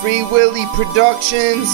Free Willy Productions.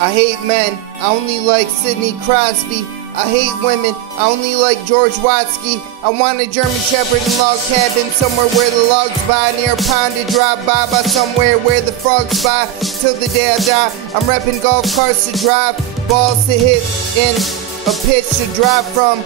I hate men. I only like Sidney Crosby. I hate women. I only like George Watsky. I want a German Shepherd and log cabin somewhere where the logs by near a pond to drive by by somewhere where the frogs by till the day I die. I'm repping golf carts to drive, balls to hit, and a pitch to drive from.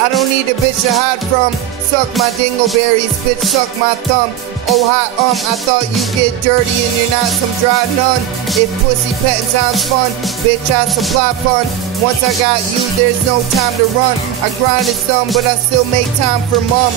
I don't need a bitch to hide from. Suck my dingleberries, bitch, suck my thumb. Oh, hi, um, I thought you get dirty and you're not some dry nun. If pussy petting sounds fun, bitch, I supply fun. Once I got you, there's no time to run. I grinded some, but I still make time for mom.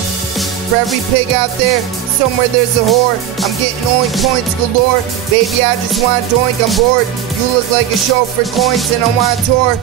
For every pig out there, somewhere there's a whore. I'm getting oink points galore. Baby, I just want doink, I'm bored. You look like a show for coins and I want a tour.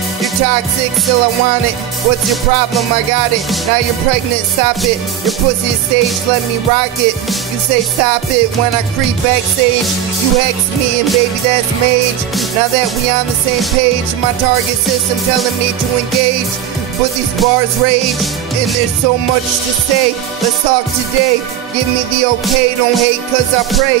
You're toxic, still I want it. What's your problem? I got it. Now you're pregnant, stop it. Your pussy is staged, let me rock it. You say stop it when I creep backstage. You hex me and baby that's mage. Now that we on the same page, my target system telling me to engage. But these bars rage, and there's so much to say. Let's talk today. Give me the okay, don't hate cause I pray.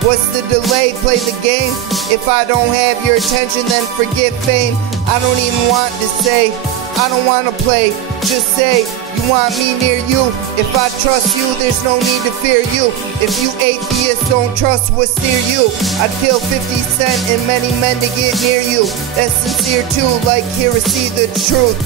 What's the delay? Play the game. If I don't have your attention, then forget fame. I don't even want to say, I don't want to play. Just say, you want me near you. If I trust you, there's no need to fear you. If you atheists don't trust what's near you, I'd kill 50 Cent and many men to get near you. That's sincere too, like here see the truth.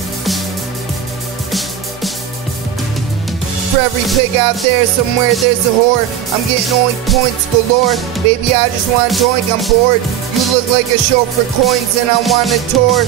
For every pig out there, somewhere there's a whore. I'm getting oink points galore. Baby, I just want to doink, I'm bored. You look like a show for coins and I want a tour.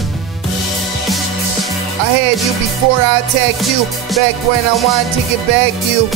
I had you before I attacked you. Back when I wanted to get back to you.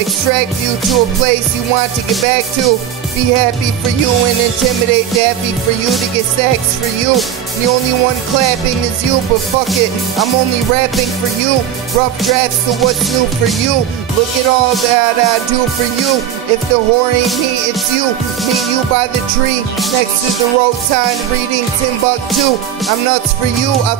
Extract you to a place you want to get back to. Be happy for you and intimidate Daffy for you to get sex for you. The only one clapping is you, but fuck it, I'm only rapping for you. Rough drafts to what's new for you. Look at all that I do for you. If the whore ain't me, it's you. Meet you by the tree, next to the road sign, reading Timbuktu. I'm nuts for you, I'll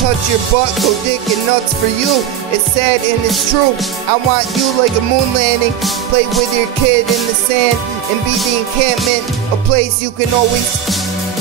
touch your butt, go dick and nuts for you. It's sad and it's true. I want you like a moon landing. Play with your kid in the sand and be the encampment, a place you can always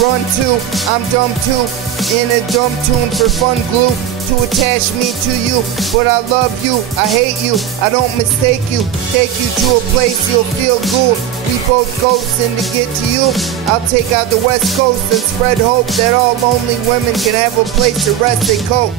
run to. I'm dumb too, in a dumb tune for fun glue to attach me to you. But I love you, I hate you, I don't mistake you. Take you to a place you'll feel good. We both ghosts, and to get to you, I'll take out the West Coast and spread hope that all lonely women can have a place to rest their coat.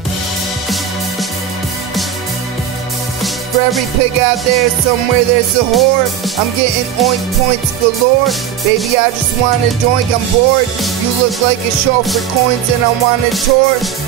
For every pig out there, somewhere there's a whore. I'm getting oink points galore. Baby, I just want to doink, I'm bored. You look like a show for coins and I want a tour.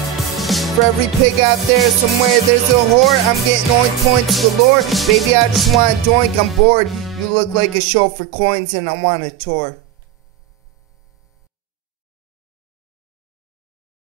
For every pig out there, somewhere there's a whore. I'm getting oink points galore. Baby, I just want a doink, I'm bored. You look like a show for coins and I want a tour.